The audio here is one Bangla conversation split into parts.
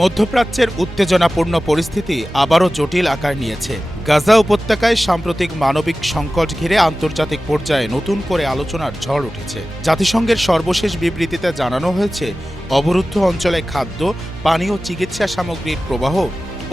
মধ্যপ্রাচ্যের উত্তেজনাপূর্ণ পরিস্থিতি আবারও জটিল আকার নিয়েছে। গাজা উপত্যকায় সাম্প্রতিক মানবিক সংকট ঘিরে আন্তর্জাতিক পর্যায়ে নতুন করে আলোচনার ঝড় উঠেছে। জাতিসংঘের সর্বশেষ বিবৃতিতে জানানো হয়েছে, অবরুদ্ধ অঞ্চলে খাদ্য, পানি ও চিকিৎসা সামগ্রীর প্রবাহ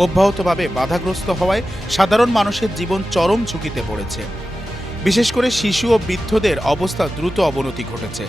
অব্যাহতভাবে বাধাগ্রস্ত হওয়ায় সাধারণ মানুষের জীবন চরম ঝুঁকিতে পড়েছে। বিশেষ করে শিশু ও বৃদ্ধদের অবস্থা দ্রুত অবনতি ঘটেছে।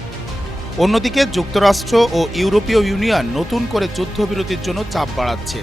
অন্যদিকে যুক্তরাষ্ট্র ও ইউরোপীয় ইউনিয়ন নতুন করে যুদ্ধবিরতির জন্য চাপ বাড়াচ্ছে।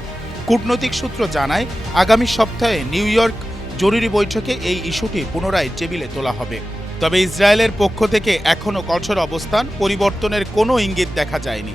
কূটনৈতিক সূত্র জানায়, আগামী সপ্তাহে নিউ ইয়র্ক জরুরি বৈঠকে এই ইস্যুটি পুনরায় টেবিলে তোলা হবে। তবে ইসরায়েলের পক্ষ থেকে এখনও কঠোর অবস্থান, পরিবর্তনের কোনো ইঙ্গিত দেখা যায়নি।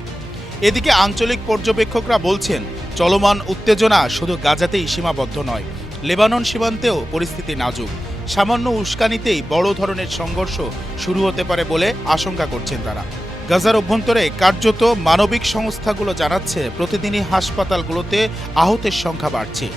এদিকে আঞ্চলিক পর্যবেক্ষকরা বলছেন, চলমান উত্তেজনা শুধু গাজাতেই সীমাবদ্ধ নয়, লেবানন সীমান্তেও পরিস্থিতি নাজুক। সামান্য উস্কানিতেই বড় ধরনের সংঘর্ষ শুরু হতে পারে বলে আশঙ্কা করছেন তারা। গাজার অভ্যন্তরে কার্যত মানবিক সংস্থাগুলো জানাচ্ছে, প্রতিদিনই হাসপাতালগুলোতে আহতের সংখ্যা বাড়ছে।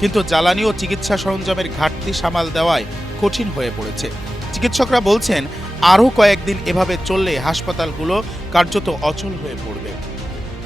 কিন্তু জ্বালানি ও চিকিৎসা সরঞ্জামের ঘাটতি সামাল দেওয়ায় কঠিন হয়ে পড়েছে। চিকিৎসকরা বলছেন, আরও কয়েকদিন এভাবে চললে হাসপাতালগুলো কার্যত অচল হয়ে পড়বে।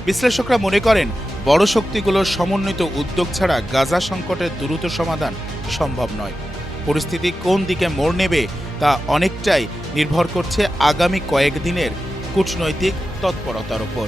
বিশ্লেষকরা মনে করেন, বড় শক্তিগুলোর সমন্বিত উদ্যোগ ছাড়া গাজা সংকটের দ্রুত সমাধান সম্ভব নয়। পরিস্থিতি কোন দিকে মোড় নেবে তা অনেকটাই নির্ভর করছে আগামী কয়েকদিনের কূটনৈতিক তৎপরতার ওপর